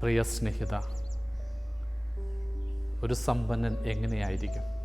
പ്രിയ സ്നേഹിത ഒരു സമ്പന്നൻ എങ്ങനെയായിരിക്കും?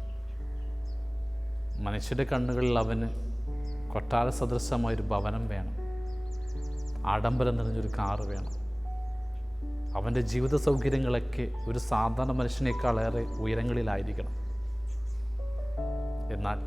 മനുഷ്യരുടെ കണ്ണുകളിൽ അവന് കൊട്ടാര സദൃശമായൊരു ഭവനം വേണം. ആഡംബരം നിറഞ്ഞൊരു കാറ് വേണം. അവന്റെ ജീവിത സൗകര്യങ്ങളൊക്കെ ഒരു സാധാരണ മനുഷ്യനേക്കാളേറെ ഉയരങ്ങളിലായിരിക്കണം. എന്നാൽ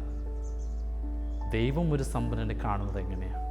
ദൈവം ഒരു സമ്പന്നനെ കാണുന്നത് എങ്ങനെയാണ്?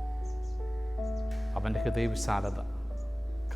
അവന്റെ ഹൃദയവിശാലത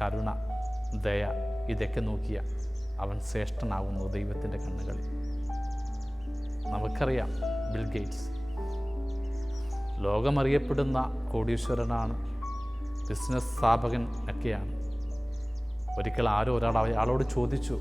കരുണ ദയ ഇതൊക്കെ നോക്കിയ അവൻ ശ്രേഷ്ഠനാകുന്നു ദൈവത്തിന്റെ കണ്ണുകളിൽ. നമുക്കറിയാം ബിൽ ഗേറ്റ്സ്. ലോകമറിയപ്പെടുന്ന കോടീശ്വരനാണ് ബിസിനസ് സ്ഥാപകൻ ഒക്കെയാണ്. ഒരിക്കൽ ആരോ ഒരാൾ അയാളോട് ചോദിച്ചു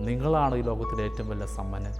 നിങ്ങളാണ് ഈ ലോകത്തിലെ ഏറ്റവും വലിയ സമ്പന്നൻ?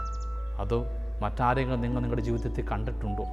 അതോ മറ്റാരെങ്കിലും നിങ്ങൾ നിങ്ങളുടെ ജീവിതത്തിൽ കണ്ടിട്ടുണ്ടോ?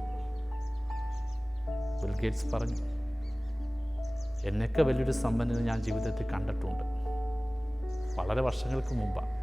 ബിൽ ഗേറ്റ്സ് പറഞ്ഞു എന്നൊക്കെ വലിയൊരു സമ്പന്നനെ ഞാൻ ജീവിതത്തിൽ കണ്ടിട്ടുണ്ട്. വളരെ വർഷങ്ങൾക്ക് മുമ്പാണ്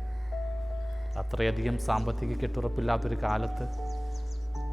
അത്രയധികം സാമ്പത്തിക കെട്ടുറപ്പില്ലാത്തൊരു കാലത്ത്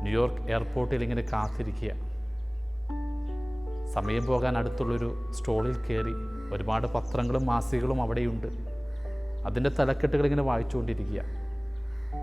ന്യൂയോർക്ക് എയർപോർട്ടിൽ ഇങ്ങനെ കാത്തിരിക്കുക. സമയം പോകാൻ അടുത്തുള്ളൊരു സ്റ്റോളിൽ കയറി ഒരുപാട് പത്രങ്ങളും മാസികകളും അവിടെയുണ്ട്. അതിന്റെ തലക്കെട്ടുകൾ ഇങ്ങനെ വായിച്ചുകൊണ്ടിരിക്കുക.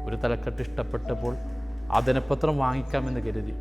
ഒരു തലക്കെട്ട് ഇഷ്ടപ്പെട്ടപ്പോൾ ആ ദിനപത്രം വാങ്ങിക്കാമെന്ന് കരുതി.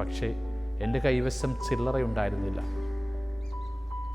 പക്ഷേ എന്റെ കൈവശം ചില്ലറയുണ്ടായിരുന്നില്ല.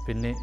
പിന്നെ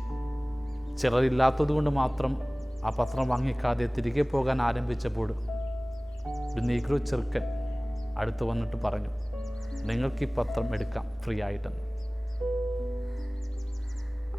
ചിലരില്ലാത്തതുകൊണ്ട് മാത്രം ആ പത്രം വാങ്ങിക്കാതെ തിരികെ പോകാൻ ആരംഭിച്ചപ്പോൾ ഒരു നീഗ്രോ ചെറുക്കൻ അടുത്ത് വന്നിട്ട് പറഞ്ഞു നിങ്ങൾക്ക് ഈ പത്രം എടുക്കാം ഫ്രീ ആയിട്ടെന്ന്.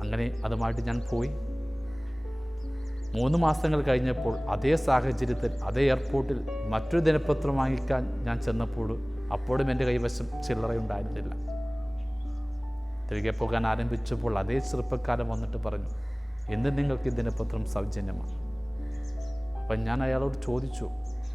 അങ്ങനെ അതുമായിട്ട് ഞാൻ പോയി. മൂന്ന് മാസങ്ങൾ കഴിഞ്ഞപ്പോൾ അതേ സാഹചര്യത്തിൽ അതേ എയർപോർട്ടിൽ മറ്റൊരു ദിനപത്രം വാങ്ങിക്കാൻ ഞാൻ ചെന്നപ്പോൾ അപ്പോഴും എന്റെ കൈവശം ചില്ലറയുണ്ടായിരുന്നില്ല. തിരികെ പോകാൻ ആരംഭിച്ചപ്പോൾ അതേ ചെറുപ്പക്കാരൻ വന്നിട്ട് പറഞ്ഞു ഇന്ന് നിങ്ങൾക്ക് ദിനപത്രം സൗജന്യമാണ്. അപ്പം ഞാൻ അയാളോട് ചോദിച്ചു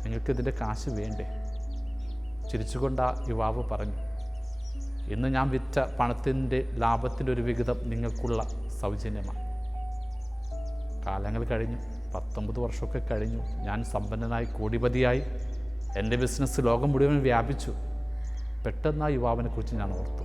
നിങ്ങൾക്ക് ഇതിന്റെ കാശ് വേണ്ടേ? ചിരിച്ചുകൊണ്ട് ആ യുവാവ് പറഞ്ഞു ഇന്ന് ഞാൻ വിറ്റ പണത്തിന്റെ ലാഭത്തിന്റെ ഒരു വിഹിതം നിങ്ങൾക്കുള്ള സൗജന്യമാണ്. കാലങ്ങൾ കഴിഞ്ഞു പത്തൊമ്പത് വർഷമൊക്കെ കഴിഞ്ഞു ഞാൻ സമ്പന്നനായി കോടിപതിയായി എന്റെ ബിസിനസ് ലോകം മുഴുവൻ വ്യാപിച്ചു. പെട്ടെന്ന് ആ യുവാവിനെക്കുറിച്ച് ഞാൻ ഓർത്തു.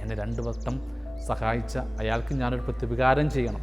എന്നെ രണ്ട് വട്ടം സഹായിച്ച അയാൾക്ക് ഞാനൊരു പ്രത്യുപകാരം ചെയ്യണം.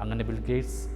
അങ്ങനെ ബിൽ ഗേറ്റ്സ്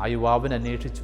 ആ യുവാവിനെ അന്വേഷിച്ചു.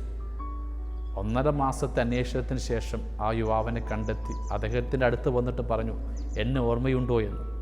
ഒന്നര മാസത്തെ അന്വേഷണത്തിന് ശേഷം ആ യുവാവിനെ കണ്ടെത്തി അദ്ദേഹത്തിന്റെ അടുത്ത് വന്നിട്ട് പറഞ്ഞു എന്നെ ഓർമ്മയുണ്ടോ എന്ന്?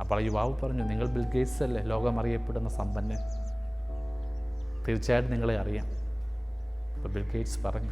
അപ്പോൾ ആ യുവാവ് പറഞ്ഞു നിങ്ങൾ ബിൽ ഗേറ്റ്സ് അല്ലേ? ലോകം അറിയപ്പെടുന്ന സമ്പന്നൻ. തീർച്ചയായിട്ടും നിങ്ങളെ അറിയാം. അപ്പോൾ ബിൽ ഗേറ്റ്സ് പറഞ്ഞു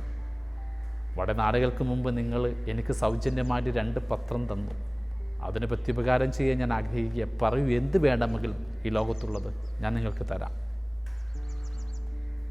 വളരെ നാളുകൾക്ക് മുമ്പ് നിങ്ങൾ എനിക്ക് സൗജന്യമായിട്ട് രണ്ട് പത്രം തന്നു. അതിന് പ്രത്യുപകാരം ചെയ്യാൻ ഞാൻ ആഗ്രഹിക്കുക. പറയൂ എന്ത് വേണമെങ്കിലും ഈ ലോകത്തുള്ളത്? ഞാൻ നിങ്ങൾക്ക് തരാം.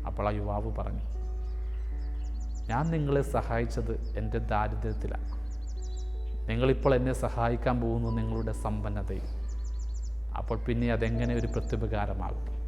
അപ്പോൾ ആ യുവാവ് പറഞ്ഞു ഞാൻ നിങ്ങളെ സഹായിച്ചത് എന്റെ ദാരിദ്ര്യത്തിലാണ്. നിങ്ങളിപ്പോൾ എന്നെ സഹായിക്കാൻ പോകുന്നു നിങ്ങളുടെ സമ്പന്നതയിൽ. അപ്പോൾ പിന്നെ അതെങ്ങനെ ഒരു പ്രത്യുപകാരമാകും?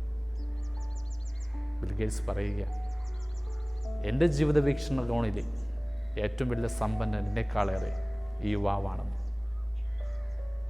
ബിൽഗേറ്റ്സ് പറയുക എന്റെ ജീവിത വീക്ഷണകോണിൽ ഏറ്റവും വലിയ സമ്പന്നൻ ഈ യുവാവാണെന്ന്.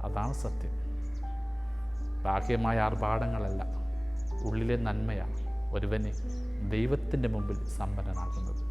അതാണ് സത്യം. ബാഹ്യമായ ആർഭാടങ്ങളല്ല ഉള്ളിലെ നന്മയാണ് ഒരുവനെ ദൈവത്തിന്റെ മുമ്പിൽ സമ്പന്നനാക്കുന്നത്.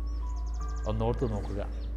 ഒന്നോർത്ത് നോക്കുക.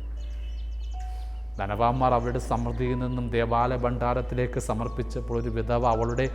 ധനവാന്മാർ അവരുടെ സമൃദ്ധിയിൽ നിന്നും ദേവാലയ ഭണ്ഡാരത്തിലേക്ക് സമർപ്പിച്ചപ്പോൾ ഒരു വിധവ അവളുടെ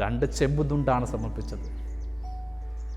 രണ്ട് ചെമ്പുതുണ്ടാണ് സമർപ്പിച്ചത്.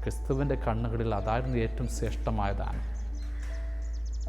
ക്രിസ്തുവിന്റെ കണ്ണുകളിൽ അതായിരുന്നു ഏറ്റവും ശ്രേഷ്ഠമായ ദാനം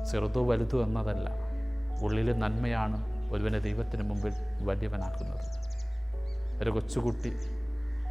ചെറുതോ വലുതോ എന്നതല്ല ഉള്ളിലെ നന്മയാണ് ഒരുവനെ ദൈവത്തിന് മുമ്പിൽ വലിയവനാക്കുന്നത്. ഒരു കൊച്ചുകുട്ടി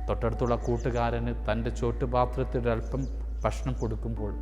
തൊട്ടടുത്തുള്ള കൂട്ടുകാരന് തന്റെ ചോട്ടുപാത്രത്തിൽ അല്പം ഭക്ഷണം കൊടുക്കുമ്പോൾ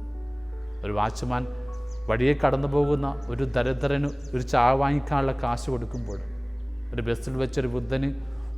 ഒരു വാച്ച്മാൻ വഴിയെ കടന്നു പോകുന്ന ഒരു ദരിദ്രന് ഒരു ചായ വാങ്ങിക്കാനുള്ള കാശ് കൊടുക്കുമ്പോൾ ഒരു ബസ്സിൽ വെച്ചൊരു ബുദ്ധന്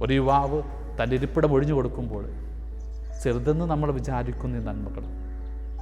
ഒരു യുവാവ് തന്റെ ഇരിപ്പിടം ഒഴിഞ്ഞു കൊടുക്കുമ്പോൾ ചെറുതെന്ന് നമ്മൾ വിചാരിക്കുന്ന നന്മകൾ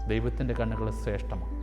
ദൈവത്തിന്റെ കണ്ണുകൾ ശ്രേഷ്ഠമാണ്.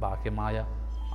ബാഹ്യമായ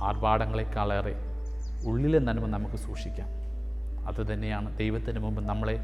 ആർഭാടങ്ങളെക്കാളേറെ ഉള്ളിലെ നന്മ നമുക്ക് സൂക്ഷിക്കാം. അതുതന്നെയാണ് ദൈവത്തിന് മുമ്പ് നമ്മളെ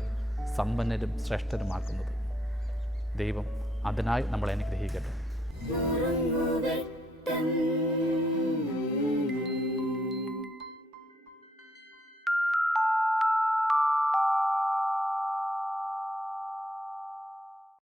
സമ്പന്നരും ശ്രേഷ്ഠരുമാക്കുന്നത്. ദൈവം അതിനായി നമ്മളെ അനുഗ്രഹിക്കട്ടെ.